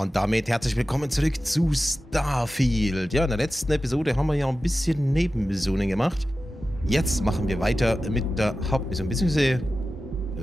Und damit herzlich willkommen zurück zu Starfield. Ja, in der letzten Episode haben wir ja ein bisschen Nebenmissionen gemacht. Jetzt machen wir weiter mit der Hauptmission. Beziehungsweise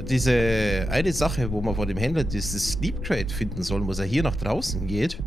diese eine Sache, wo man vor dem Händler dieses Sleep Crate finden soll, wo er hier nach draußen geht.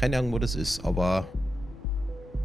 Keine Ahnung, wo das ist, aber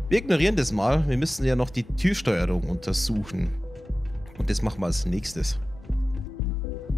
wir ignorieren das mal. Wir müssen ja noch die Türsteuerung untersuchen. Und das machen wir als nächstes.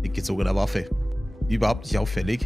Mit gezogener Waffe. Überhaupt nicht auffällig.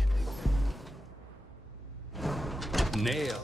Näher.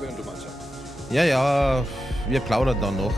Während du meinst. Ja, ja, wir plaudern dann noch.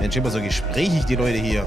Mensch, immer so gesprächig, die Leute hier.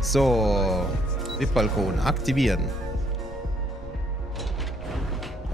So, VIP-Balkon aktivieren.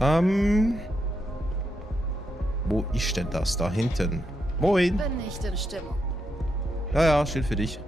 Ähm, wo ist denn das? Da hinten. Moin. Bin nicht in Stimmung. Ja, ja, Schild für dich.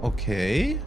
Okay.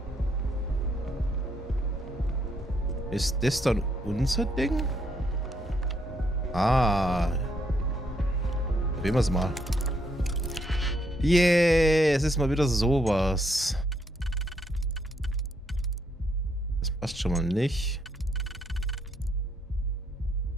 Ist das dann unser Ding? Ah. Probieren wir es mal. Yeah, es ist mal wieder sowas. Das passt schon mal nicht.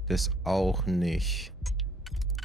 Das auch nicht.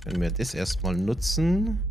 Wenn wir das erstmal nutzen.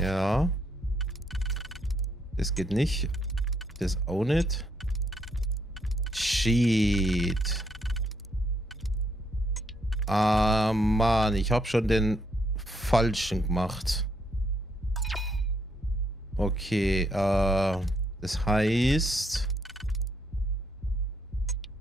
Ja. Das geht nicht. Das auch nicht. Shit. Ah, Mann. Ich habe schon den falschen gemacht. Okay, äh, das heißt...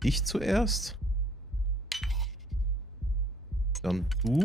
Ich zuerst? Dann du.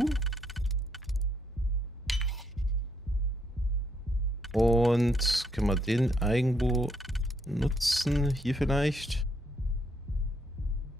Und können wir den irgendwo nutzen? Hier vielleicht?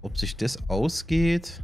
Ob sich das ausgeht?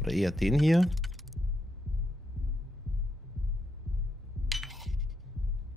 Oder eher den hier?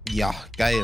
Ja, geil.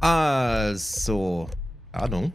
Also, Ahnung.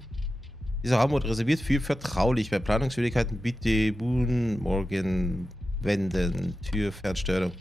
Dieser Raum wird reserviert für vertraulich. Bei Planungsschwierigkeiten bitte Boon, Morgen, Wenden, Tür, Fernsteuerung.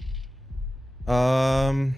Ähm,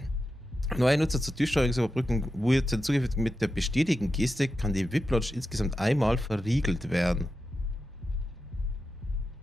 neue Nutzer zur Türsteuerung zu überbrücken wird hinzugefügt mit der bestätigen Geste kann die VIP-Lodge insgesamt einmal verriegelt werden.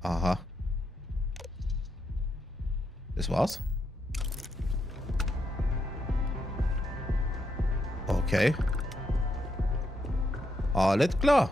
Aha. Das war's? Okay. Alles klar.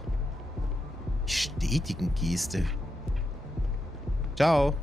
Bestätigen Geste. Ciao.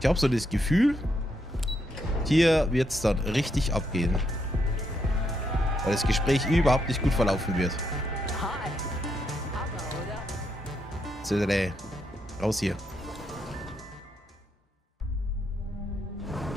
Ich habe so das Gefühl, hier wird es dann richtig abgehen. Weil das Gespräch überhaupt nicht gut verlaufen wird. Raus hier.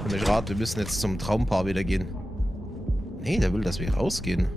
Und ich rate, wir müssen jetzt zum Traumpaar wieder gehen. Nee, der will, dass wir rausgehen.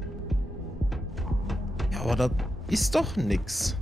Ja, aber da ist doch nix.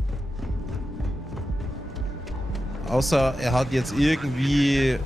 Außer er hat jetzt irgendwie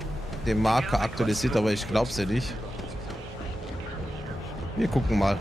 den Marker aktualisiert, aber ich glaub's ja nicht. Wir gucken mal.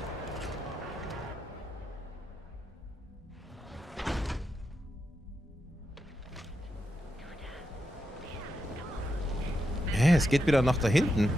Es geht wieder nach da hinten.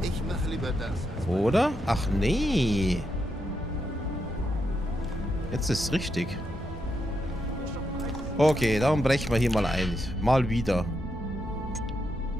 Ich mache lieber das. Oder? Ach nee. Jetzt ist es richtig. Okay, dann brechen wir hier mal ein. Mal wieder.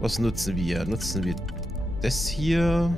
Was nutzen wir? Nutzen wir das hier?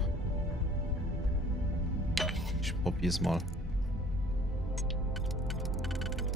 Ich probiere es mal.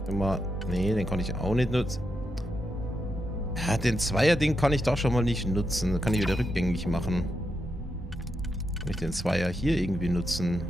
Immer. Nee, den kann ich auch nicht nutzen. Ja, den Zweier-Ding kann ich doch schon mal nicht nutzen. Kann ich wieder rückgängig machen. Kann ich den Zweier hier irgendwie nutzen?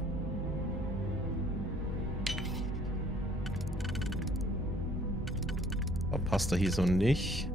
Passt er hier so nicht.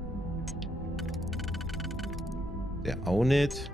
Der auch nicht.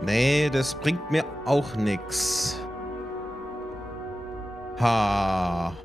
Nee, das bringt mir auch nichts. Ha.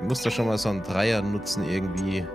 Ich muss da schon mal so einen Dreier nutzen irgendwie.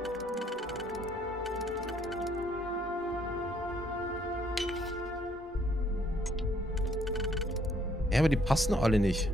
Ja, aber die passen alle nicht.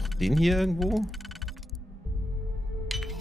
Auch den hier irgendwo?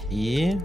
E.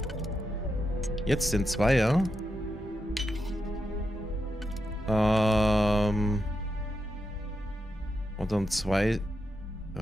Jetzt den Zweier. Ähm. Und dann zwei.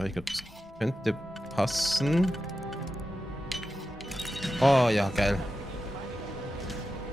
Ja, ich glaube, das könnte passen. Oh ja, geil.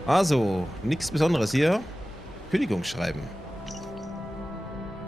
Also, nichts Besonderes hier. Kündigungsschreiben.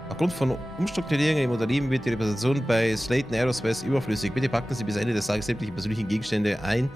Aufgrund von Umstrukturierungen im Unternehmen wird die Repräsentation bei Slayton Aerospace überflüssig. Bitte packen Sie bis Ende des Tages sämtliche persönlichen Gegenstände ein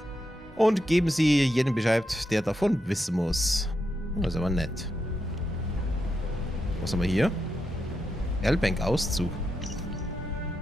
und geben Sie jedem Bescheid, der davon wissen muss. Das ist aber nett. Was haben wir hier? L-Bank-Auszug.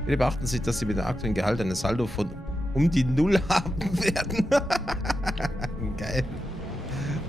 Bitte beachten Sie, dass Sie mit dem aktuellen Gehalt einen Saldo von um die Null haben werden. Geil.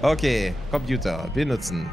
Okay, Computer, benutzen.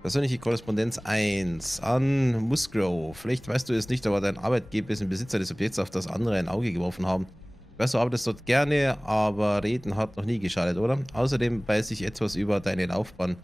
Persönliche Korrespondenz 1 an Musgrove. Vielleicht weißt du es nicht, aber dein Arbeitgeber ist ein Besitzer des Objekts, auf das andere ein Auge geworfen haben. Ich weiß, du arbeitest dort gerne, aber reden hat noch nie geschadet, oder? Außerdem weiß ich etwas über deine Laufbahn,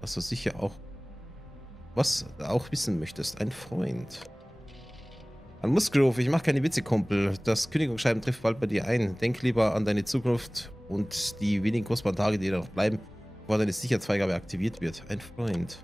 was du sicher auch was auch wissen möchtest. Ein Freund. An Musgrove, ich mache keine Witze, Kumpel. Das Kündigungsschreiben trifft bald bei dir ein. Denk lieber an deine Zukunft und die wenigen kostbaren Tage, die dir noch bleiben, bevor deine Sicherheitsfreigabe aktiviert wird. Ein Freund.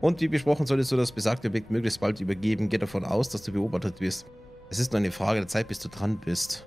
Und wie besprochen, solltest du das besagte Objekt möglichst bald übergeben. Geh davon aus, dass du beobachtet wirst. Es ist nur eine Frage der Zeit, bis du dran bist.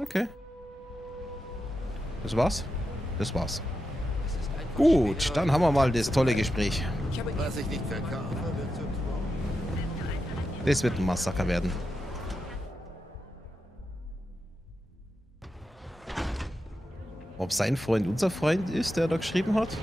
Okay. Das war's? Das war's. Gut, dann haben wir mal das tolle Gespräch. Was ich nicht verkaufe, Das wird ein Massaker werden. Ob sein Freund unser Freund ist, der da geschrieben hat?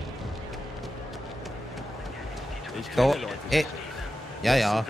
Ich Da, kenne Leute. ey. Ja, ja.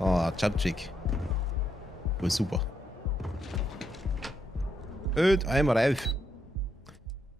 Oh, Jumpchick. Cool, super. Und einmal rauf.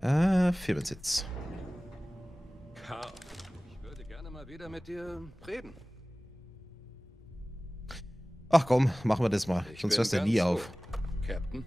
Ah, Firmensitz. Karl, ich würde gerne mal wieder mit dir reden. Ach komm, machen wir das mal. Ich Sonst hörst du nie auf. Captain.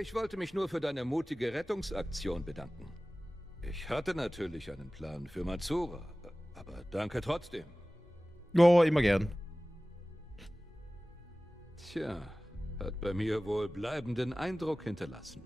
Ich wollte mich nur für deine mutige Rettungsaktion bedanken. Ich hatte natürlich einen Plan für Matsura, aber danke trotzdem. Ja, immer gern. Tja, hat bei mir wohl bleibenden Eindruck hinterlassen.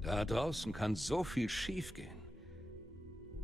Da draußen kann so viel schiefgehen.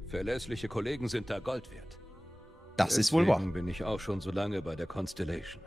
Verlässliche Kollegen sind da Gold wert. Das ist wohl wahr. Deswegen bin ich auch schon so lange bei der Constellation.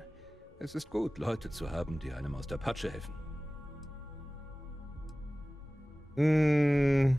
Es ist gut, Leute zu haben, die einem aus der Patsche helfen. Mm,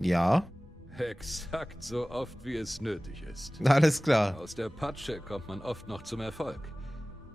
ja, Exakt so oft, wie es nötig ist. alles klar. Aus der Patsche kommt man oft noch zum Erfolg.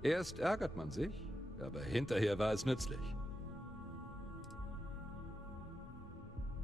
Erst ärgert man sich, aber hinterher war es nützlich.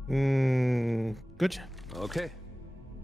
Mm, gut, Okay,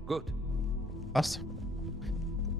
gut. passt.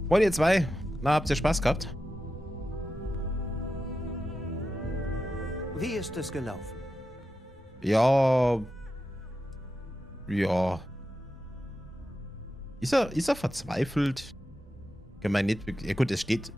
Wollt ihr zwei? Na, habt ihr Spaß gehabt? Wie ist es gelaufen? Ja. Ja. Ist er, ist er verzweifelt? Gemein nicht wirklich. Ja gut, es steht.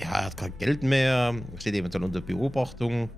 Ja, er hat kein Geld mehr. Steht eventuell unter Beobachtung.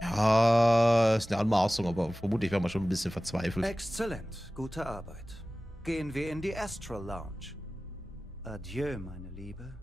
Ja, ist eine Anmaßung, aber vermutlich wäre man schon ein bisschen verzweifelt. Exzellent, gute Arbeit. Gehen wir in die Astral Lounge. Adieu, meine Liebe.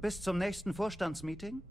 Bis zum nächsten Vorstandsmeeting?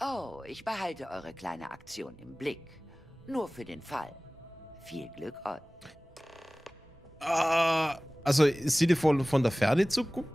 Oh, ich behalte eure kleine Aktion im Blick. Nur für den Fall. Viel Glück euch. Ah, also, ist sie von, von der Ferne zu gucken?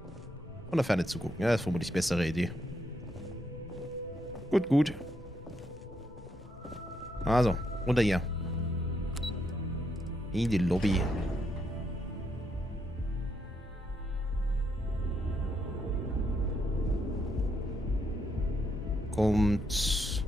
Von der Ferne zu gucken, ja, ist vermutlich die bessere Idee. Gut, gut. Also, runter hier. In die Lobby. Kommt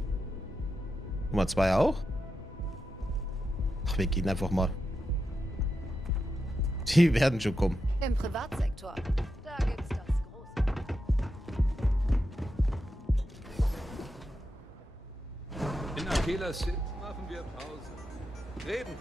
Nummer zwei auch? Ach, wir gehen einfach mal. Die werden schon kommen. Im Privatsektor. Da gibt's das große. In City machen wir Pause. Reden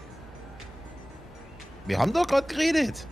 wir. Haben doch gerade geredet.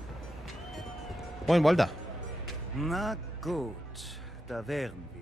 Moin, Walter. Na gut, da wären wir.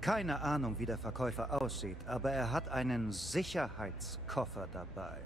Keine Ahnung, wie der Verkäufer aussieht, aber er hat einen Sicherheitskoffer dabei.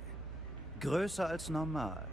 Größer als normal.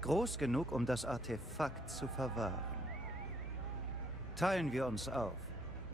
Groß genug, um das Artefakt zu verwahren. Teilen wir uns auf.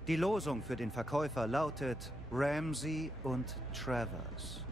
Die Losung für den Verkäufer lautet Ramsey und Travers.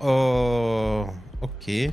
Oh, okay.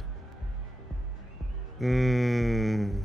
Hm,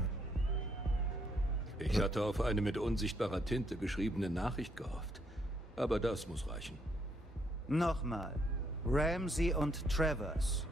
Ich hatte auf eine mit unsichtbarer Tinte geschriebene Nachricht gehofft. Aber das muss reichen. Nochmal. Ramsey und Travers.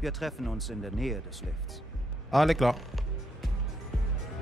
Wir treffen uns in der Nähe des Lifts. alle klar.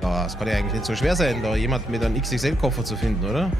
Ja, es kann ja eigentlich nicht so schwer sein, da jemand mit einem XXL-Koffer zu finden, oder?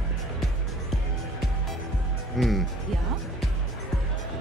Hm, Ja?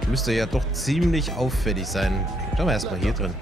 Müsste ja doch ziemlich auffällig sein. Schauen wir erstmal hier drin.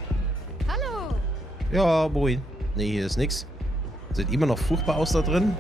Hallo! Ja, moin. Nee, hier ist nix. Sieht immer noch furchtbar aus da drin.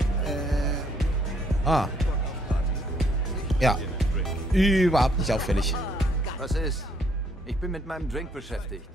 Ah. Ja. Überhaupt nicht auffällig. Was ist? Ich bin mit meinem Drink beschäftigt.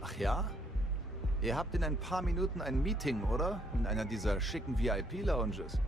Ach ja? Ihr habt in ein paar Minuten ein Meeting, oder? In einer dieser schicken VIP-Lounges.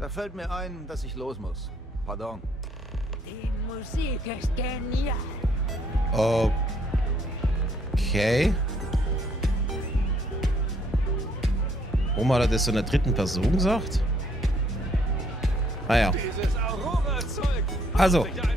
Da fällt mir ein, dass ich los muss. Pardon. Die Musik ist genial. Okay. Warum hat er das so in der dritten Person gesagt? Ah ja. Dieses Aurora-Zeug! Also, Der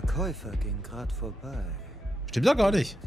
Verkäufer ging gerade vorbei. stimmt doch gar nicht.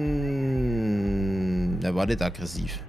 Hm, er war nicht aggressiv.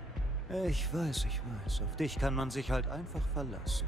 Ich weiß, ich weiß. Auf dich kann man sich halt einfach verlassen.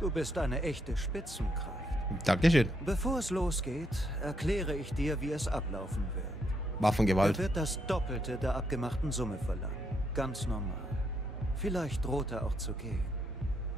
Du bist eine echte Spitzenkraft. Dankeschön. Bevor es losgeht, erkläre ich dir, wie es ablaufen wird. Er Waffengewalt. wird das Doppelte der abgemachten Summe verlangen. Ganz normal. Vielleicht droht er auch zu gehen.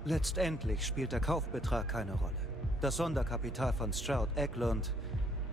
Letztendlich spielt der Kaufbetrag keine Rolle. Das Sonderkapital von Stroud Eklund,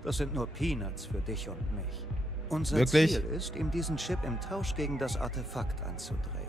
das sind nur Peanuts für dich und mich. Unser Wirklich? Ziel ist, ihm diesen Chip im Tausch gegen das Artefakt anzudrehen.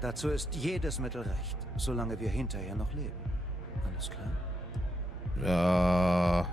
Dazu ist jedes Mittel recht, solange wir hinterher noch leben. Alles klar? Ja.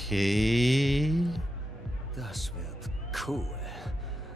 Okay. Das wird cool.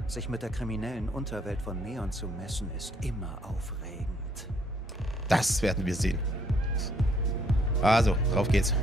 Sich mit der kriminellen Unterwelt von Neon zu messen, ist immer aufregend. Das werden wir sehen. Also, drauf geht's.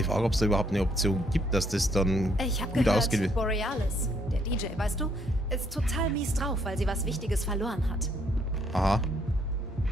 Die Frage, ob es da überhaupt eine Option gibt, dass das dann Ich hab gut gehört, ausgeht. Borealis, der DJ, weißt du, ist total mies drauf, weil sie was Wichtiges verloren hat. Aha.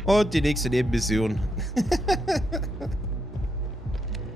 Und die nächste Nebenmission.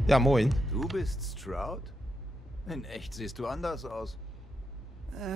ja, moin. Du bist Stroud? In echt siehst du anders aus.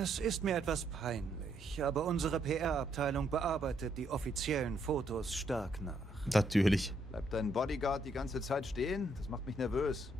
Es ist mir etwas peinlich, aber unsere PR-Abteilung bearbeitet die offiziellen Fotos stark nach. Natürlich. Bleibt dein Bodyguard die ganze Zeit stehen? Das macht mich nervös.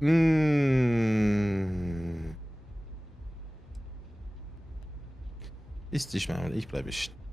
Mmh. Ist dich mal, ich bleibe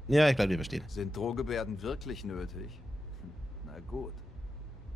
Ja, ich bleibe lieber stehen. Sind Drohgebärden wirklich nötig? Hm, Na gut.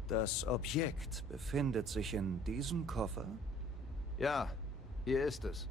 Das Objekt befindet sich in diesem Koffer. Ja, hier ist es.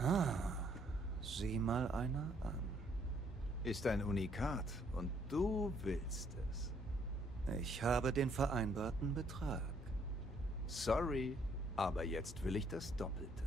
Ah, sieh mal einer an. Ist ein Unikat und du willst es. Ich habe den vereinbarten Betrag. Sorry, aber jetzt will ich das Doppelte.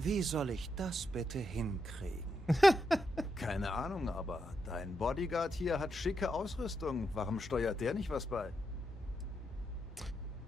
Wie soll ich das bitte hinkriegen? Keine Ahnung, aber dein Bodyguard hier hat schicke Ausrüstung. Warum steuert der nicht was bei?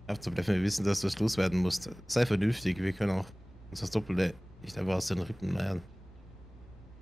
Ja, zum wir wissen, dass du es loswerden musst. Sei vernünftig, wir können auch uns das Doppelte nicht einfach aus den Rippen leiern.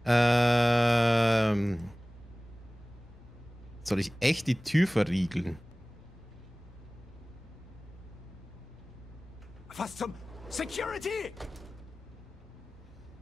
Ähm. Soll ich echt die Tür verriegeln? Was zum Security?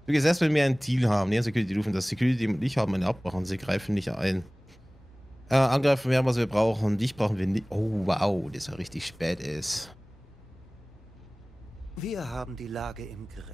Du gehst erst, wenn wir einen Deal haben. Nee, Security rufen. Das Security und ich haben eine Abmachung. Sie greifen nicht ein. Äh, angreifen wir haben, was wir brauchen. Dich brauchen wir nicht. Oh, wow. Das ist ja richtig spät ist. Wir haben die Lage im Griff.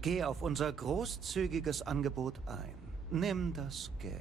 Geh auf unser großzügiges Angebot ein. Nimm das Geld.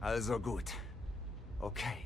Also gut. Okay.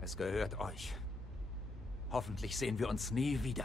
Es gehört euch. Hoffentlich sehen wir uns nie wieder.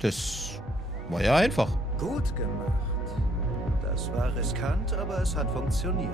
Das war ja einfach. Gut gemacht. Das war riskant, aber es hat funktioniert.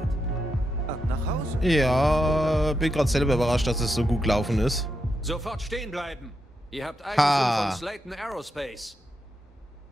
Ab nach Hause. Ja, bin gerade selber überrascht, dass es so gut gelaufen ist. Sofort stehen bleiben. Ihr habt Ha. Eigentum von Slayton Aerospace.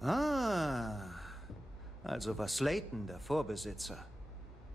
Ah, also war Slayton der Vorbesitzer.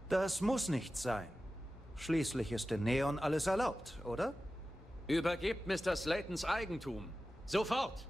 Das muss nicht sein. Schließlich ist in Neon alles erlaubt, oder? Übergebt Mr. Slaytons Eigentum. Sofort!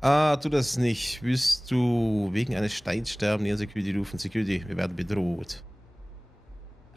Ah, tu das nicht. Wirst du wegen eines Steins sterben? Neon Security rufen. Security, wir werden bedroht.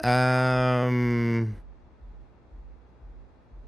Ähm...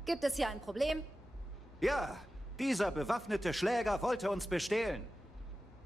Gibt es hier ein Problem? Ja, dieser bewaffnete Schläger wollte uns bestehlen.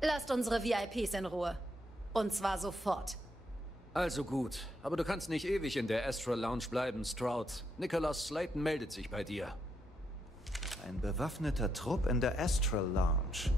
Lasst unsere VIPs in Ruhe. Und zwar sofort. Also gut, aber du kannst nicht ewig in der Astral Lounge bleiben, Stroud. Nicholas Slayton meldet sich bei dir. Ein bewaffneter Trupp in der Astral Lounge.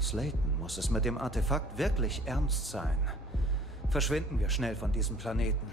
Slayton muss es mit dem Artefakt wirklich ernst sein. Verschwinden wir schnell von diesem Planeten.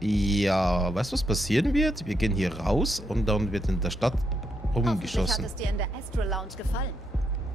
Ja, weißt du, was passieren wird? Wir gehen hier raus und dann wird in der Stadt Hoffentlich hat umgeschossen. es dir in der Astral Lounge gefallen.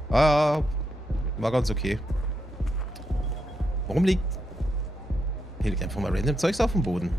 Ah, war ganz okay. Warum liegt... Hier liegt einfach mal random Zeugs auf dem Boden.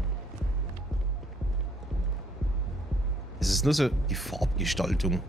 Es ist nur so die Farbgestaltung.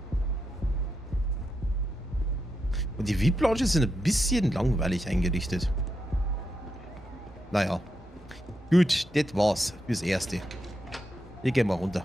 Und die VIP-Lounge sind ein bisschen langweilig eingerichtet. Naja. Gut, das war's fürs Erste. Wir gehen mal runter.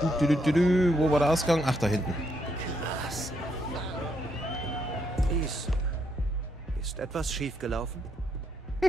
Du, du, du, du, Wo war der Ausgang? Ach, da hinten. Ist etwas schiefgelaufen?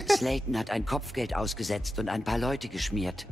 Slayton hat ein Kopfgeld ausgesetzt und ein paar Leute geschmiert.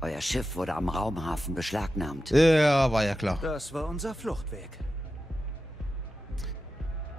Euer Schiff wurde am Raumhafen beschlagnahmt. Ja, war ja klar. Das war unser Fluchtweg.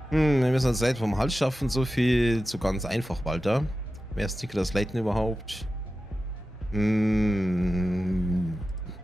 Hm, wir müssen uns Seiten vom Hals schaffen. So viel zu ganz einfach, Walter. Wer ist Nicholas Layton überhaupt? Hm,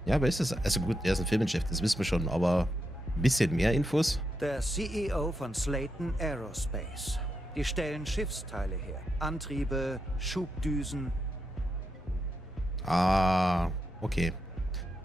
ja, wer ist das? Also gut, er ist ein Filmchef, das wissen wir schon, aber ein bisschen mehr Infos? Der CEO von Slayton Aerospace. Die stellen Schiffsteile her. Antriebe, Schubdüsen. Ah, okay.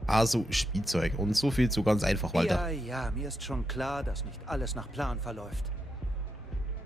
Also Spielzeug. Und so viel zu ganz einfach, Walter. Ja, ja, mir ist schon klar, dass nicht alles nach Plan verläuft.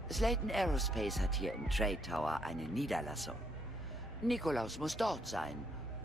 Slayton Aerospace hat hier im Trade Tower eine Niederlassung. Nikolaus muss dort sein.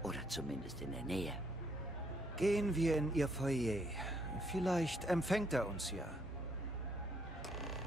Oder zumindest in der Nähe. Gehen wir in Ihr Foyer. Vielleicht empfängt er uns ja.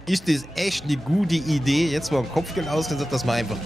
Ist das echt eine gute Idee, jetzt wo er am Kopfgeld ausgesetzt, dass wir einfach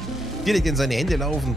direkt in seine Hände laufen?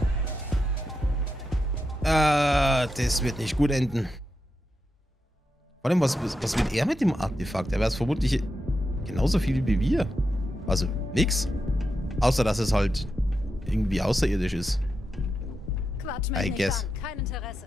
Ah, das wird nicht gut enden. Vor allem, was, was will er mit dem Artefakt? Er wäre es vermutlich genauso viel wie wir. Also, nix. Außer, dass es halt irgendwie außerirdisch ist. Quatsch I guess. Kein Interesse.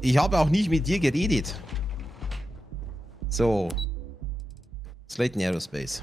Ich habe auch nicht mit dir geredet. So. Slayton Aerospace.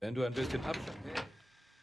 Wenn du ein bisschen. Hey,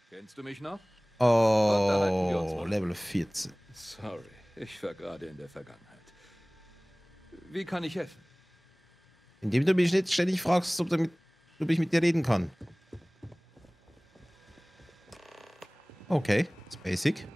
kennst du mich noch? Oh. Level 14. Sorry, ich war gerade in der Vergangenheit. Wie kann ich helfen? Indem du mich nicht ständig fragst, ob, damit, ob ich mit dir reden kann. Okay, ist basic.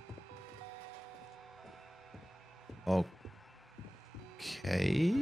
Okay.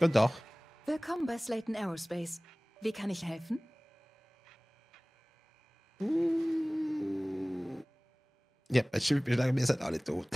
Guten Tag. Willkommen bei Slayton Aerospace. Wie kann ich helfen? Ja, bei Schiffbeschlagen, ihr seid alle tot.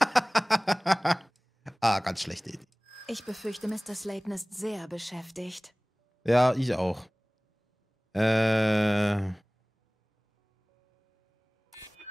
ah, ganz schlechte Idee. Ich befürchte, Mr. Slayton ist sehr beschäftigt. Ja, ich auch. Äh,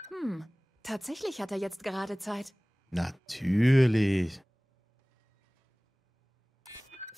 Hm, tatsächlich hat er jetzt gerade Zeit. natürlich.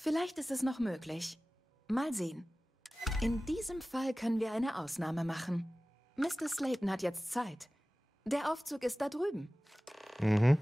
Vielleicht ist es noch möglich. Mal sehen. In diesem Fall können wir eine Ausnahme machen. Mr. Slayton hat jetzt Zeit. Der Aufzug ist da drüben. Mhm.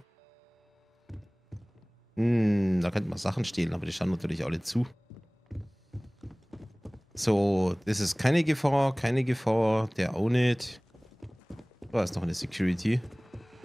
Hm, da könnte man Sachen stehlen, aber die schauen natürlich alle zu. So, das ist keine Gefahr, keine Gefahr, der auch nicht. Da ist noch eine Security.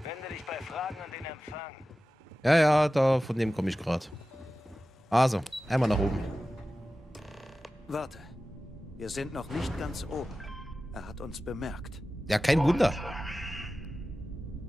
Wende dich bei Fragen an den Empfang. Ja, ja, da von dem komme ich gerade. Also, einmal nach oben. Warte. Wir sind noch nicht ganz oben. Er hat uns bemerkt. Ja, kein Wunder.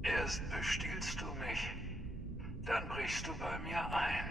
Erst bestiehlst du mich, dann brichst du bei mir ein.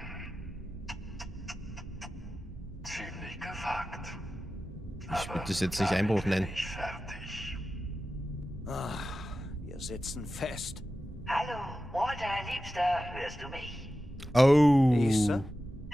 Ziemlich gewagt. Ich würde das jetzt nicht Einbruch nennen. Ich fertig. Ah, wir sitzen fest. Hallo, Walter, Liebster, hörst du mich? Oh. Lisa?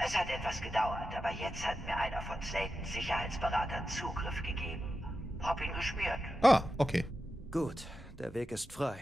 Es hat etwas gedauert, aber jetzt hat mir einer von Slaytons Sicherheitsberatern Zugriff gegeben. Hab ihn geschmiert. Ah, okay. Gut, der Weg ist frei.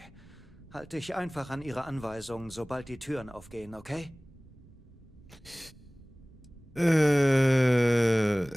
Halt dich einfach an Ihre Anweisungen, sobald die Türen aufgehen, okay? Äh.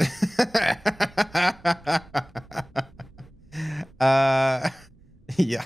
äh. Ja.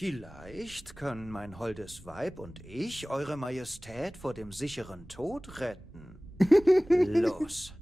Vielleicht können mein holdes Weib und ich Eure Majestät vor dem sicheren Tod retten. Los.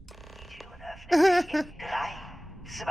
Die Türen öffnen sich in 3, 2,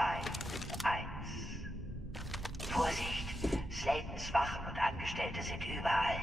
1. Vorsicht! Slaytons Wachen und Angestellte sind überall.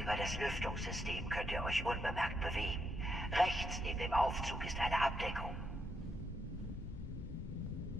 Über das Lüftungssystem könnt ihr euch unbemerkt bewegen. Rechts neben dem Aufzug ist eine Abdeckung.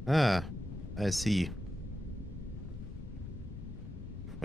Ah, I see.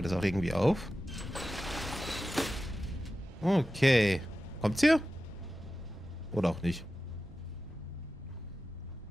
War das auch irgendwie auf? Okay. Kommt's hier? Oder auch nicht?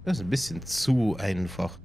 Das ist ein bisschen zu einfach.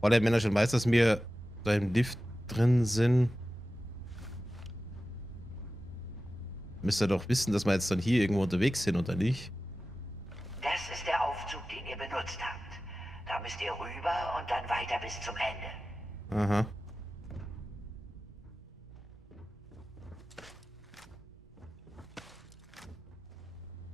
Vor allem, wenn er schon weiß, dass wir da im Lift drin sind. Müsst ihr doch wissen, dass wir jetzt dann hier irgendwo unterwegs sind, oder nicht? Das ist der Aufzug, den ihr benutzt habt. Da müsst ihr rüber und dann weiter bis zum Ende. Aha.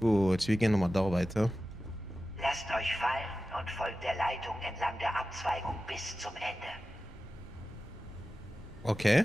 Gut, wir gehen nochmal da weiter. Lasst euch fallen und folgt der Leitung entlang der Abzweigung bis zum Ende. Okay.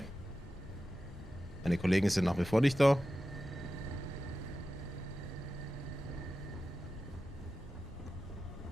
Meine Kollegen sind nach wie vor nicht da.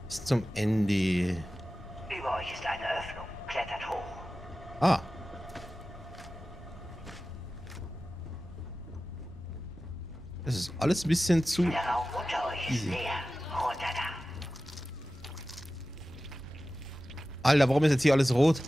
Bis zum Ende. Über euch ist eine Öffnung. Klettert hoch. Ah. Das ist alles ein bisschen zu... Easy. Alter, warum ist jetzt hier alles rot?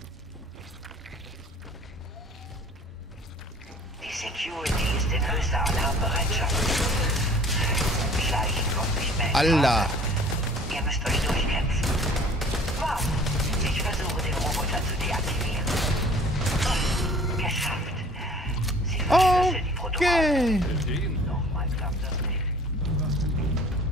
Die Security ist in höchster Alarmbereitschaft. Schleichen kommt nicht mehr. in Alter.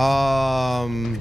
Ähm...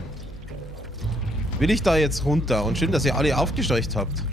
Will ich da jetzt runter? Und schön, dass ihr alle aufgescheucht habt.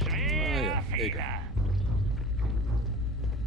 Naja, egal.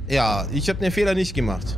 Ja, ich habe den Fehler nicht gemacht.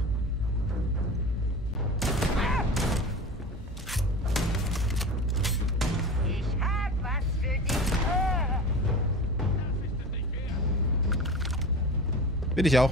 Bin ich auch.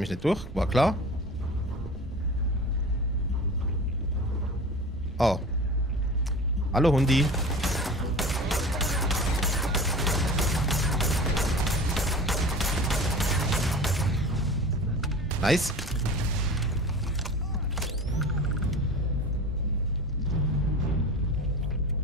Komme ich nicht durch. War klar. Oh. Hallo Hundi. Nice.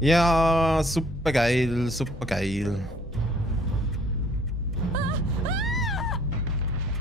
Ja, super geil, super geil.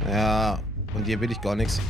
Ja, von dir will ich gar nichts.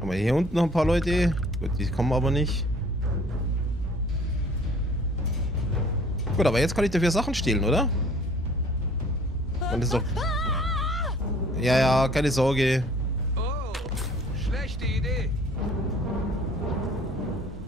Haben wir hier unten noch ein paar Leute? Gut, die kommen aber nicht. Gut, aber jetzt kann ich dafür Sachen stehlen, oder? Und ist doch... Ja, ja, keine Sorge.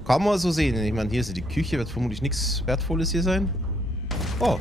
Kann man so sehen. Ich meine, hier ist die Küche, wird vermutlich nichts Wertvolles hier sein. Oh.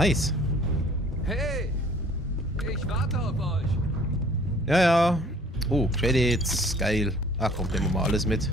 Nice. Hey, ich warte auf euch. Ja, ja. Oh, Credits. Geil. Ach komm, nehmen wir mal alles mit.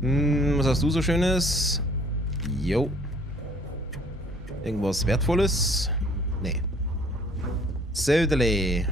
Hm, was hast du so Schönes? Jo. Irgendwas Wertvolles? Nee. Södele.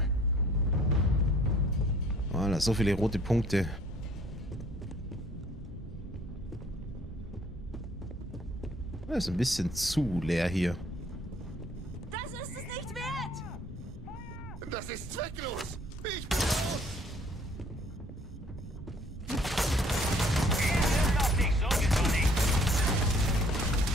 Alter, so viele rote Punkte. Das ist ein bisschen zu leer hier.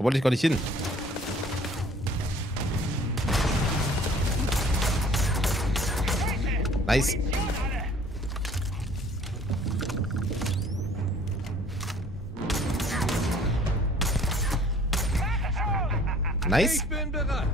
Da wollte ich gar nicht hin. Nice. Nice. Ich bin bereit.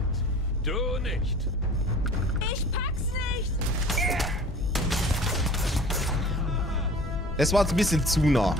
Du nicht. Ich pack's nicht! Das war jetzt ein bisschen zu nah.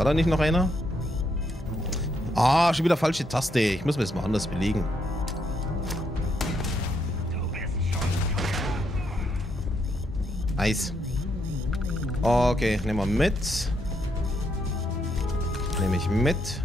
War da nicht noch einer? Ah, schon wieder falsche Taste. Ich muss mir das mal anders belegen. Nice. Okay, nehmen wir mit. Nehme ich mit.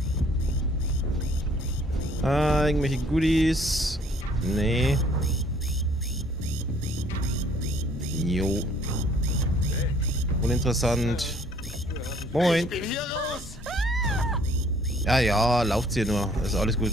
Ah, irgendwelche Goodies. Nee. Jo. Uninteressant. Moin. Ja, ja, lauft hier nur. Ist alles gut.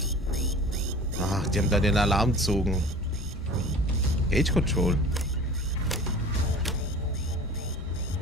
Ach, die haben da den Alarm gezogen. Gage Control.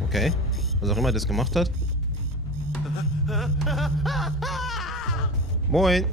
Okay. Was auch immer das gemacht hat. Moin.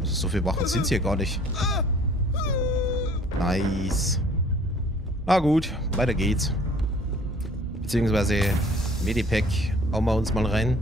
Also so viel Wachen sind hier gar nicht. Nice. Na gut, weiter geht's. Beziehungsweise Medipack hauen wir uns mal rein.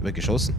Wird geschossen.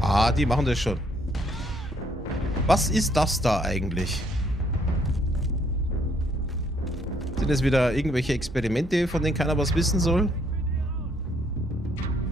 Ah, die machen das schon. Was ist das da eigentlich? Sind das wieder irgendwelche Experimente, von denen keiner was wissen soll?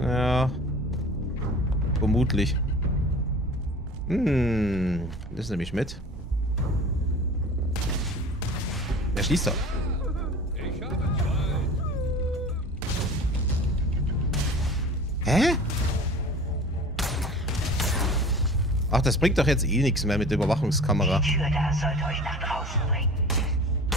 Ja. Vermutlich. Hm. Das nehme ich mit. Wer schließt da? Hä? Ach, das bringt doch jetzt eh nichts mehr mit der Überwachungskamera. Die Tür da sollte euch nach draußen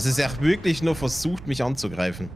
Das ist ja wirklich nur versucht, mich anzugreifen.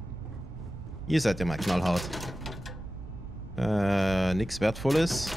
Ihr seid ja mal knallhart. Äh, nichts Wertvolles.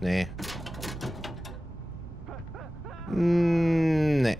Nee. Mm, nee.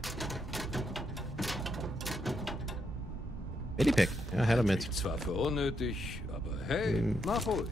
Medipack. Ja, her damit. Ich zwar für unnötig, aber hey, mach ruhig.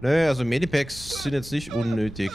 Nö, also Medipacks sind jetzt nicht unnötig.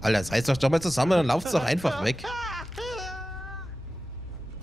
Alter, seid doch doch mal zusammen, dann lauft's doch einfach weg.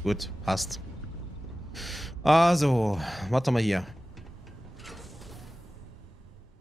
Gut, passt. Also, warte mal hier.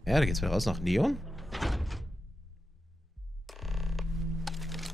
Ja, da geht's wieder raus nach Neon.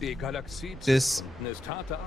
Die Galaxie Das. ist harte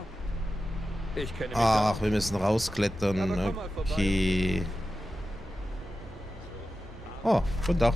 Ach, wir müssen rausklettern. Okay. Oh, guten Tag.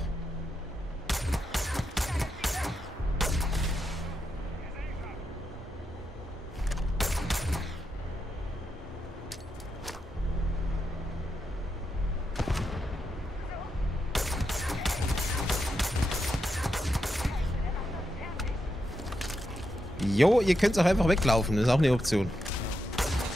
Jo, ihr könnt auch einfach weglaufen. Das ist auch eine Option.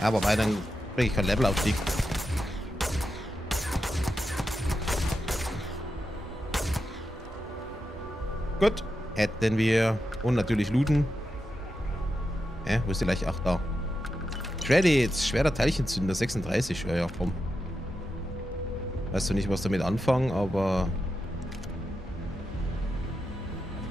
Ja, wobei, dann kriege ich keinen Levelaufstieg. Gut. Hätten wir. Und natürlich looten. Hä? Wo ist die Leiche? Ach, da. Credits. Schwerer Teilchenzünder. 36. Ja, ja, komm. Weißt du nicht, was damit anfangen, aber...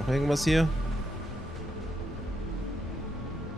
Noch irgendwas hier?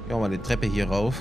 Ja, mal die Treppe hier rauf.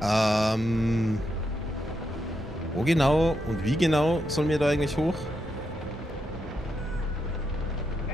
Ähm... Wo genau und wie genau sollen wir da eigentlich hoch?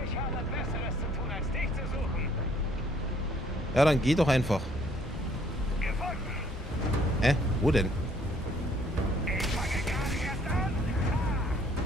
Ich habe Besseres zu tun, als dich zu suchen. Ja, dann geh doch einfach. Gefunden. Hä? Wo denn?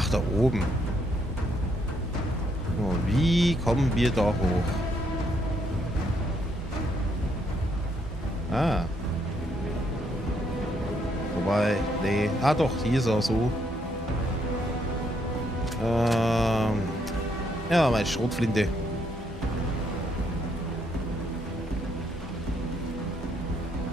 Ach, da oben. So, wie kommen wir da hoch? Ah. Wobei, nee. Ah doch, hier ist er so. Ähm, ja, meine Schrotflinte.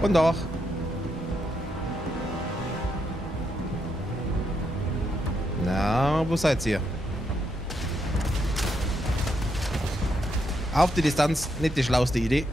Und auch. Wo seid ihr? Auf die Distanz, nicht die schlauste Idee.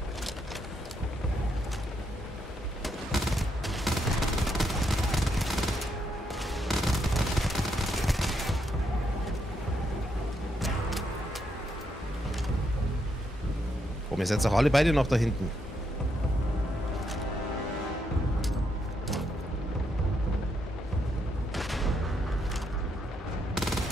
Komm, ihr seid auch alle beide noch da hinten.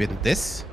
Wird denn das?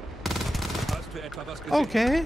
Okay.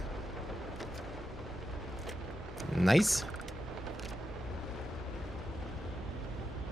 Nice.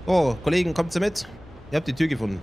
Oh, Kollegen, kommt ihr mit? Ihr habt die Tür gefunden.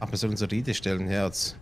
Ach, wir sollen uns eine Rede stellen, Herz.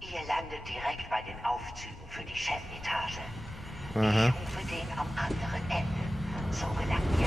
Ihr landet direkt bei den Aufzügen für die Chefetage. Aha. Ich rufe den am anderen Ende. So gelangt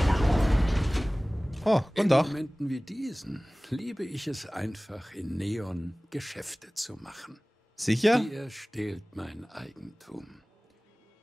nach oben. Oh, In und doch. Momenten wie diesen liebe ich es einfach in Neon Geschäfte zu machen. Sicher? Ihr stehlt mein Eigentum.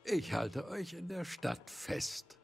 Ich halte euch in der Stadt fest.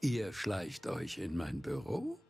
Ihr schleicht euch in mein Büro.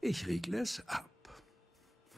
Ich riegle es ab.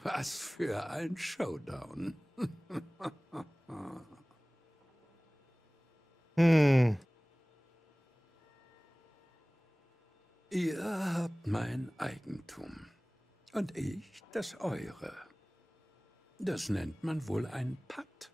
Was für ein Showdown. Hm. Ihr habt mein Eigentum und ich das eure. Das nennt man wohl ein Patt.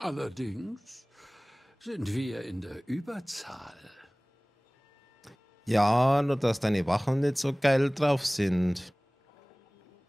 Allerdings sind wir in der Überzahl. Ja, nur dass deine Wachen nicht so geil drauf sind.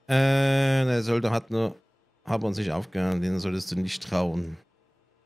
Äh, der Soldater hat nur, haben uns nicht aufgehört, denen solltest du nicht trauen.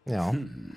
Ja. Hm,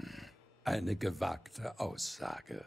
eine gewagte Aussage,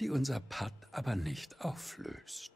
die unser Patt aber nicht auflöst.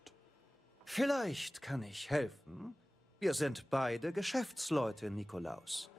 Vielleicht kann ich helfen. Wir sind beide Geschäftsleute, Nikolaus.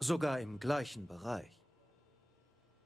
Sogar im gleichen Bereich.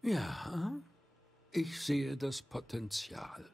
Ja, ich sehe das Potenzial.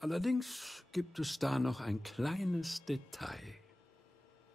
Allerdings gibt es da noch ein kleines Detail.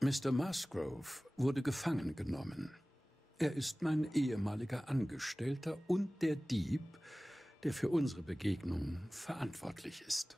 Mr. Musgrove wurde gefangen genommen. Er ist mein ehemaliger Angestellter und der Dieb, der für unsere Begegnung verantwortlich ist.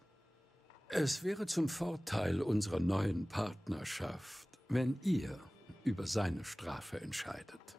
Es wäre zum Vorteil unserer neuen Partnerschaft, wenn ihr über seine Strafe entscheidet.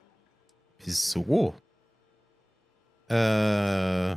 Wieso? Äh.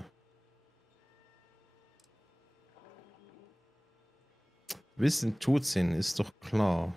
Wissen tut sind, ist doch klar.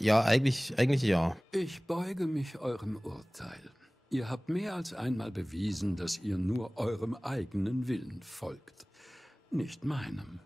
Ja, eigentlich, eigentlich ja. Ich beuge mich eurem Urteil. Ihr habt mehr als einmal bewiesen, dass ihr nur eurem eigenen Willen folgt, nicht meinem.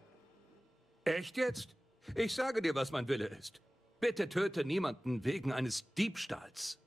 Echt jetzt? Ich sage dir, was mein Wille ist. Bitte töte niemanden wegen eines Diebstahls.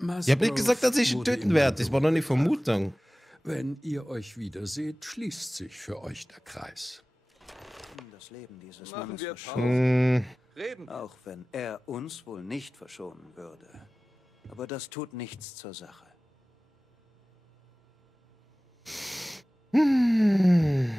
Ich habe nicht gesagt, dass ich ihn töten werde. Das war nur eine Vermutung. Wenn ihr euch wiederseht, schließt sich für euch der Kreis. Das Leben dieses Machen Mannes wir Reden. Auch wenn er uns wohl nicht verschonen würde. Aber das tut nichts zur Sache. hm.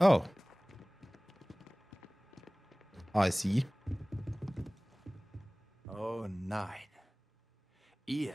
Oh. I see. Oh nein. Ihr.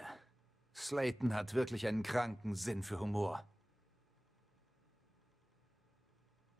Slayton hat wirklich einen kranken Sinn für Humor.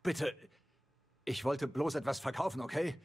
Bitte. Ich wollte bloß etwas verkaufen, okay?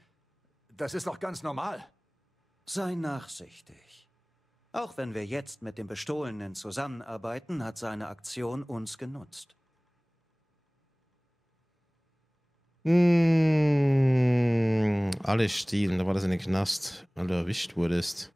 Das ist doch ganz normal. Sei nachsichtig. Auch wenn wir jetzt mit dem Bestohlenen zusammenarbeiten, hat seine Aktion uns genutzt. Hm, alle stehlen, da war das in den Knast, weil du erwischt wurdest.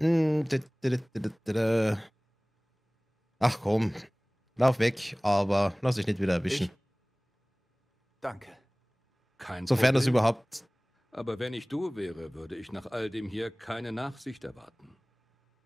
Hm. Ach komm, lauf weg, aber lass dich nicht wieder erwischen. Danke. Kein Sofern das Problem. überhaupt Aber wenn ich du wäre, würde ich nach all dem hier keine Nachsicht erwarten.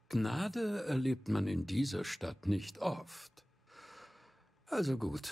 Gnade erlebt man in dieser Stadt nicht oft. Also gut,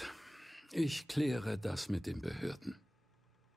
ich kläre das mit den Behörden.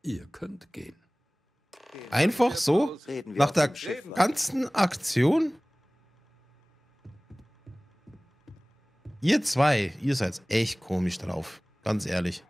Ihr könnt gehen. Einfach so? Nach der ganzen Aktion? Ihr zwei, ihr seid echt komisch drauf. Ganz ehrlich.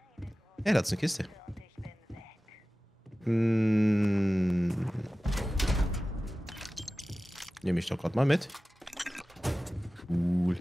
Hey, da ist eine Kiste. Hm. Nehme ich doch gerade mal mit. Cool.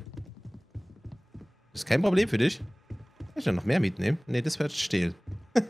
Ist kein Problem für dich. Kann ich da noch mehr mitnehmen? Ne, das wird stehlen.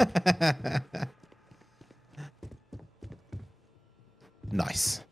nice.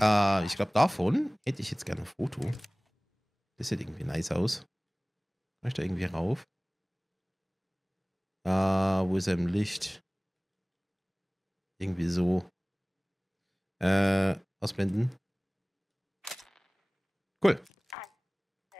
Äh, ich glaube, davon hätte ich jetzt gerne ein Foto. Das sieht irgendwie nice aus. Kann ich da irgendwie rauf? Ah, wo ist er im Licht? Irgendwie so. Äh, ausblenden. Cool.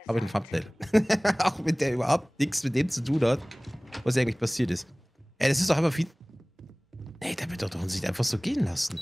Aber ein Thumbnail. Auch wenn der überhaupt nichts mit dem zu tun hat, was eigentlich passiert ist. Ey, das ist doch einfach viel... Ey, der wird doch uns nicht einfach so gehen lassen.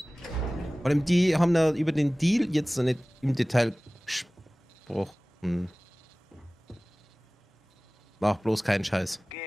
Vor allem, die haben da über den Deal jetzt noch nicht im Detail gesprochen. Mach bloß keinen Scheiß. Geht.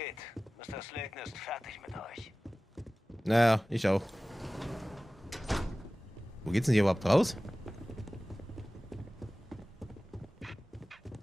Mr. Slayton ist fertig mit euch. Naja, ich auch. Wo geht's denn hier überhaupt raus?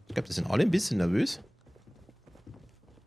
Ich glaube, das sind alle ein bisschen nervös.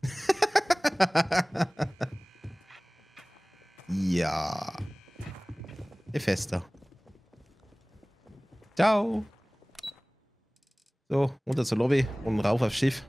ja. Fester. Ciao. So, runter zur Lobby und rauf aufs Schiff.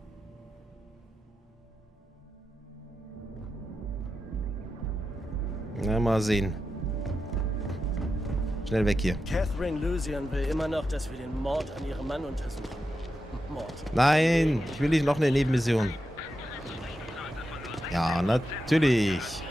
Na, mal sehen. Schnell weg hier. Catherine Lucian will immer noch, dass wir den Mord an ihrem Mann untersuchen. Mord. Nein, ich will nicht noch eine Nebenmission. Ja, natürlich.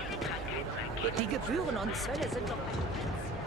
Die Gebühren und Zölle sind doch...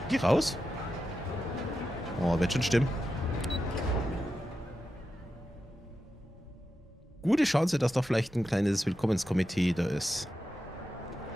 Geh raus. Oh, wird schon stimmen. Gute Chance, dass doch vielleicht ein kleines Willkommenskomitee da ist.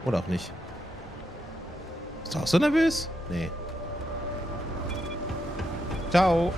Oder auch nicht. Bist du auch so nervös? Nee. Ciao.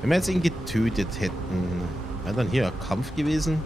Wenn wir jetzt ihn getötet hätten, wäre dann hier ein Kampf gewesen?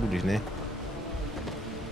Mutig, ne?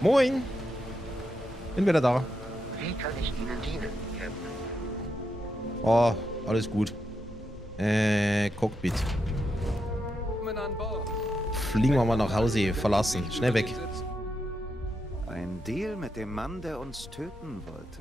Moin! Bin wieder da. Wie kann ich Ihnen dienen, Captain? Oh, alles gut. Äh, Cockpit. Fliegen wir mal nach Hause, verlassen. Schnell weg. Ein Deal mit dem Mann, der uns töten wollte.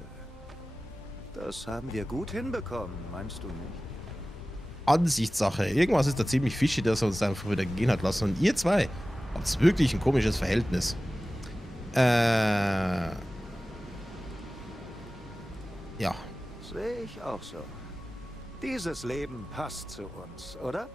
Das haben wir gut hinbekommen, meinst du nicht? Ansichtssache. Irgendwas ist da ziemlich fishy, dass er uns einfach wieder gehen hat lassen. Und ihr zwei habt wirklich ein komisches Verhältnis. Äh. Ja. Sehe ich auch so. Dieses Leben passt zu uns, oder?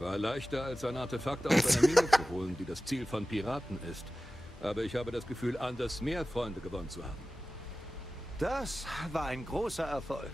War leichter als ein Artefakt aus einer Mine zu holen, die das Ziel von Piraten ist. Aber ich habe das Gefühl, anders mehr Freunde gewonnen zu haben. Das war ein großer Erfolg.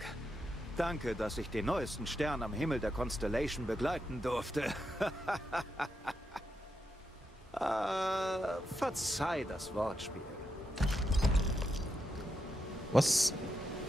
Danke, dass ich den neuesten Stern am Himmel der Constellation begleiten durfte. äh, verzeih das Wortspiel. Was?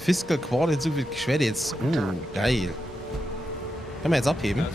Fiscal so viel Geschwerde jetzt. Uh, geil. Können wir jetzt abheben?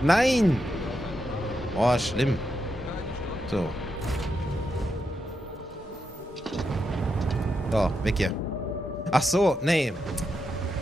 Nein! Oh, schlimm. So. So, weg hier. Ach so, nee.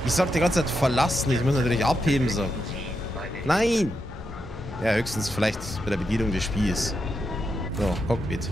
Ich sag die ganze Zeit verlassen. Ich muss natürlich abheben, so. Nein! Ja, höchstens vielleicht bei der Bedienung des Spiels. So, Cockpit.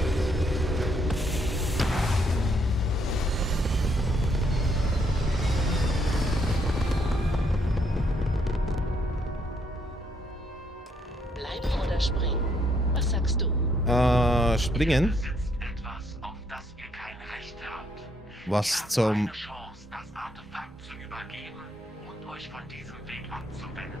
Springen. Etwas, auf das ihr kein Recht habt. Was zum... Chance, das Artefakt zu übergeben und euch von diesem Weg abzuwenden.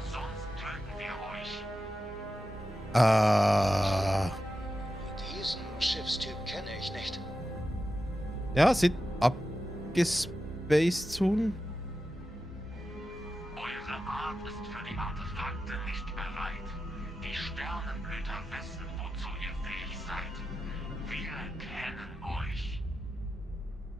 Sonst töten wir euch. Äh. Diesen Schiffstyp kenne ich nicht. Ja, sieht abgespaced zu.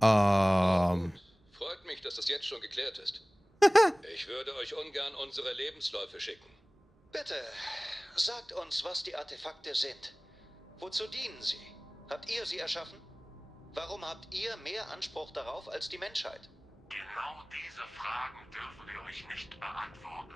Ähm. Freut mich, dass das jetzt schon geklärt ist. ich würde euch ungern unsere Lebensläufe schicken. Bitte, sagt uns, was die Artefakte sind. Wozu dienen sie? Habt ihr sie erschaffen? Warum habt ihr mehr Anspruch darauf als die Menschheit? Genau diese Fragen dürfen wir euch nicht beantworten.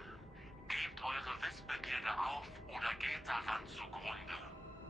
Gebt eure Wissbegierde auf oder geht daran zugrunde.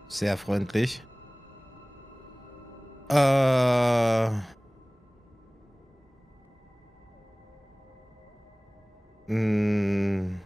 Sehr freundlich. Äh. Mh.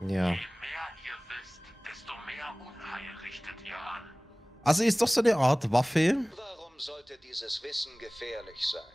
Ja. Je mehr ihr wisst, desto mehr Unheil richtet ihr an. Also ist doch so eine Art Waffe. Warum sollte dieses Wissen gefährlich sein?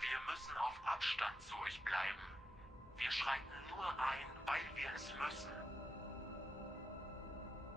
Wir müssen auf Abstand zu euch bleiben. Wir schreiten nur ein, weil wir es müssen.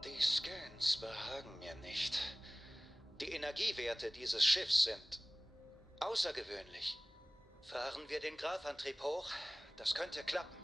Die Scans behagen mir nicht. Die Energiewerte dieses Schiffs sind außergewöhnlich. Fahren wir den Grafantrieb hoch? Das könnte klappen.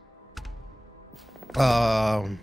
Ähm.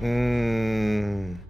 Mm.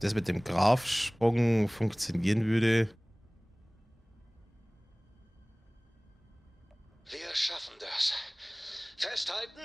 Das mit dem Grafsprung funktionieren würde. Wir schaffen das. Festhalten!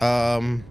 Ähm.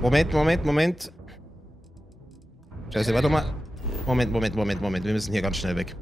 Moment, Moment, Moment. Scheiße, warte mal. Moment, Moment, Moment, Moment. Wir müssen hier ganz schnell weg.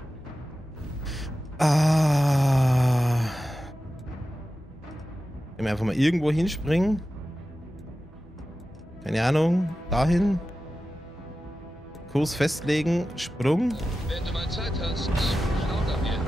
Ah. Können wir einfach mal irgendwo hinspringen? Keine Ahnung. Dahin. Kurs festlegen. Sprung. Wenn du mal Zeit hast, schau mir.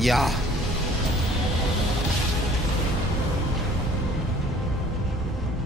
Ja.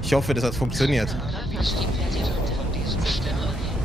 Ich hoffe, das hat funktioniert.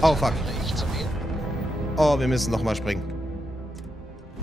Oh, fuck. Oh, wir müssen nochmal springen.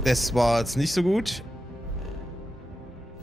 Das war jetzt nicht so gut.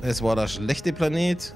Es war der schlechte Planet.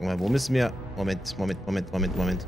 Mal, wo müssen wir... Moment, Moment, Moment, Moment, Moment.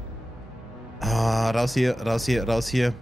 Ah, raus hier, raus hier, raus hier.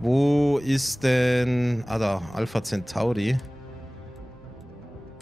Wo ist denn... Ah, da. Alpha Centauri.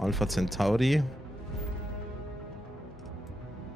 Alpha Centauri.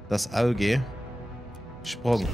Das Auge. Sprung.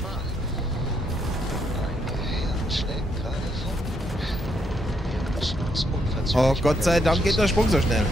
Oh, Gott sei Dank geht der Sprung so schnell.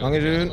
Dankeschön.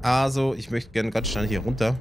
Also, ich möchte gerne ganz schnell hier runter.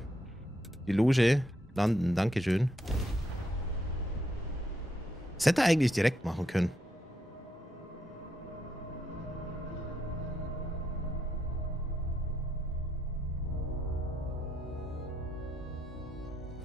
Die Loge landen. Dankeschön. Das hätte er eigentlich direkt machen können.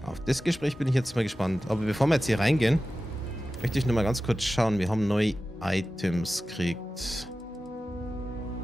Auf das Gespräch bin ich jetzt mal gespannt. Aber bevor wir jetzt hier reingehen, möchte ich nur mal ganz kurz schauen. Wir haben neue Items gekriegt.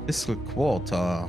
Pistol Quarter.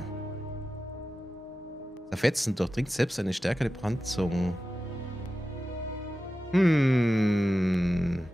Zerfetzen durchdringt selbst eine stärkere Brandzung. Hm.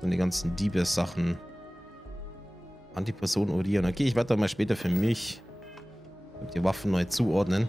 So die ganzen Diebes-Sachen. Antiperson Orion. Okay, ich werde da mal später für mich die Waffen neu zuordnen.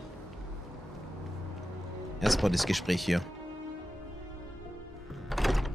Erstmal das Gespräch hier.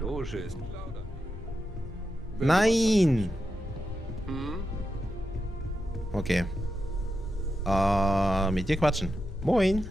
Loge Nein! Okay. Äh, mit dir quatschen. Moin.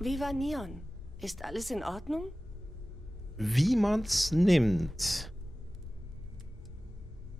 Viva Neon. Ist alles in Ordnung? Wie man's nimmt.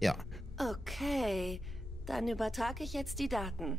Ja. Okay, dann übertrage ich jetzt die Daten.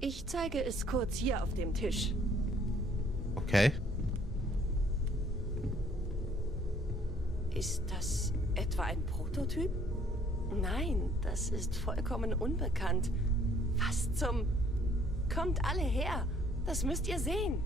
Ich zeige es kurz hier auf dem Tisch. Okay. Ist das etwa ein Prototyp? Nein, das ist vollkommen unbekannt. Was zum... Kommt alle her. Das müsst ihr sehen.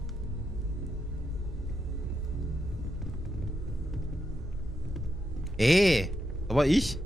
Ey, aber ich?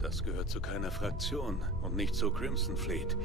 Das gehört zu keiner Fraktion und nicht zur Crimson Fleet.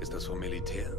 Ist das vom Militär?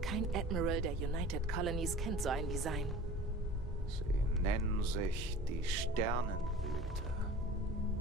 Kein Admiral der United Colonies kennt so ein Design. Sie nennen sich die Sternenblüter.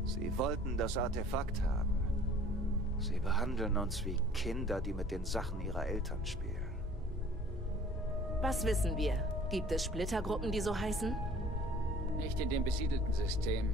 Sie wollten das Artefakt haben. Sie behandeln uns wie Kinder, die mit den Sachen ihrer Eltern spielen. Was wissen wir? Gibt es Splittergruppen, die so heißen? Nicht in dem besiedelten System.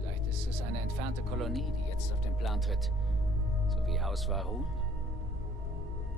Vielleicht ist es eine entfernte Kolonie, die jetzt auf den Plan tritt. So wie Haus Varun?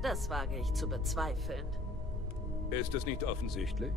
Das wage ich zu bezweifeln. Ist es nicht offensichtlich?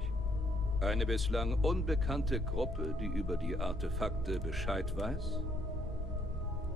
Eine bislang unbekannte Gruppe, die über die Artefakte Bescheid weiß?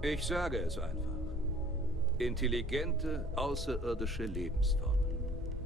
Ich sage es einfach. Intelligente, außerirdische Lebensformen.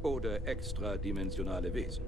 Oder extradimensionale Wesen.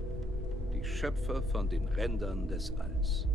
Die Schöpfer von den Rändern des Alls.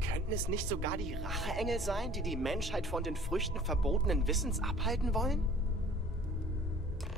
Könnten es nicht sogar die Racheengel sein, die die Menschheit von den Früchten verbotenen Wissens abhalten wollen?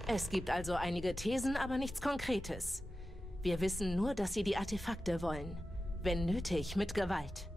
Es gibt also einige Thesen, aber nichts Konkretes. Wir wissen nur, dass sie die Artefakte wollen. Wenn nötig, mit Gewalt.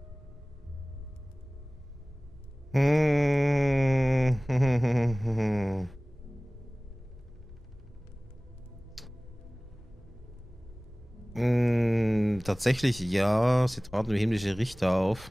Hm, tatsächlich ja, sie traten wie himmlische Richter auf.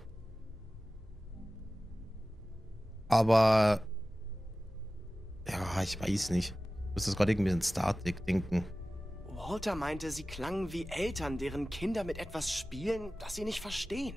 Aber ja, ich weiß nicht. Ich muss das gerade irgendwie an Statik denken. Walter meinte, sie klangen wie Eltern, deren Kinder mit etwas spielen, das sie nicht verstehen.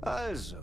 Also,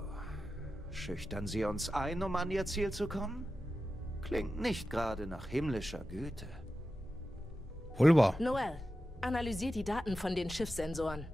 schüchtern Sie uns ein, um an Ihr Ziel zu kommen? Klingt nicht gerade nach himmlischer Güte. Pulver. Noel, analysiert die Daten von den Schiffssensoren.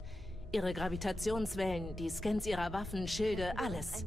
Ihre Gravitationswellen, die Scans ihrer Waffen, Schilde, alles.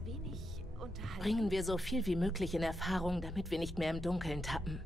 Bringen wir so viel wie möglich in Erfahrung, damit wir nicht mehr im Dunkeln tappen.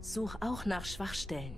Such auch nach Schwachstellen.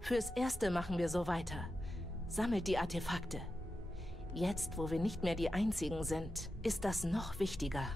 Fürs Erste machen wir so weiter. Sammelt die Artefakte. Jetzt, wo wir nicht mehr die Einzigen sind, ist das noch wichtiger.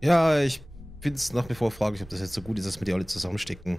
Ja, ich finde es nach wie vor fraglich, ob das jetzt so gut ist, dass wir die alle zusammenstecken.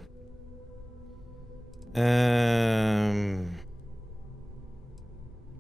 Ähm...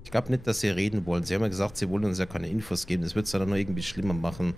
Ich glaube nicht, dass sie reden wollen. Sie haben ja gesagt, sie wollen uns ja keine Infos geben. Das wird es dann noch irgendwie schlimmer machen.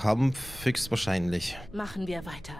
Kampf höchstwahrscheinlich. Machen wir weiter.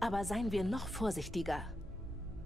Aber seien wir noch vorsichtiger.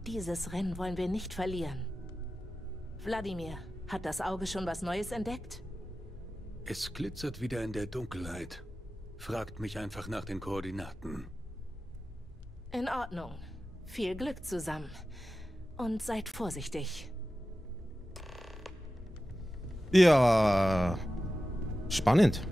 Dieses Rennen wollen wir nicht verlieren. Wladimir, hat das Auge schon was Neues entdeckt? Es glitzert wieder in der Dunkelheit. Fragt mich einfach nach den Koordinaten. In Ordnung. Viel Glück zusammen. Und seid vorsichtig. Ja. Spannend.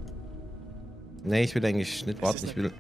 Nee, ich will eigentlich nicht warten. Ich will.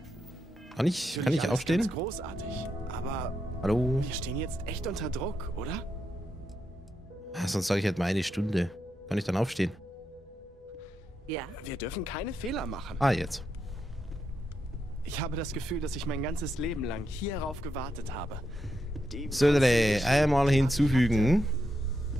Kann ich, kann ich aufstehen? Großartig, aber Hallo? wir stehen jetzt echt unter Druck, oder? Ah, Sonst sage ich halt mal eine Stunde. Kann ich dann aufstehen? Ja. Wir dürfen keine Fehler machen. Ah, jetzt. Ich habe das Gefühl, dass ich mein ganzes Leben lang hierauf gewartet habe. Die Södele, einmal hinzufügen.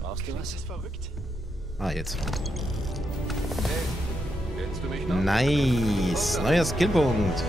Brauchst du was? Das ist verrückt. Ah, jetzt. Kennst du mich noch? Nice. Neuer Skillpunkt.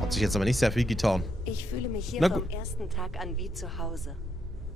Hat sich jetzt aber nicht sehr viel getan. Ich fühle mich hier Na vom ersten Tag an wie zu Hause.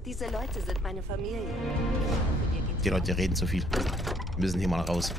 Diese Leute sind meine Familie. Hoffe, Die Leute reden zu viel. Wir müssen hier mal raus.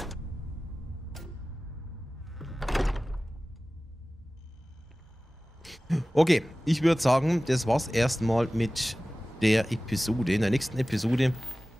Okay, ich würde sagen, das war's erstmal mit der Episode. In der nächsten Episode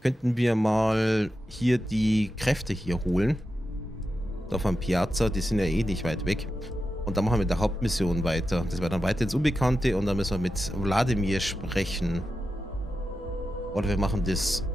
könnten wir mal hier die Kräfte hier holen. Da vom Piazza, die sind ja eh nicht weit weg. Und dann machen wir mit der Hauptmission weiter. Das wäre dann weiter ins Unbekannte und dann müssen wir mit Wladimir sprechen. Oder wir machen das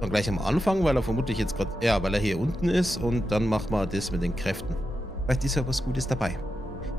dann gleich am Anfang, weil er vermutlich jetzt gerade, ja, weil er hier unten ist und dann machen wir das mit den Kräften. Vielleicht ist ja was Gutes dabei.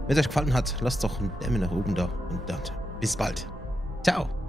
Wenn es euch gefallen hat, lasst doch einen Daumen nach oben da und dann bis bald. Ciao.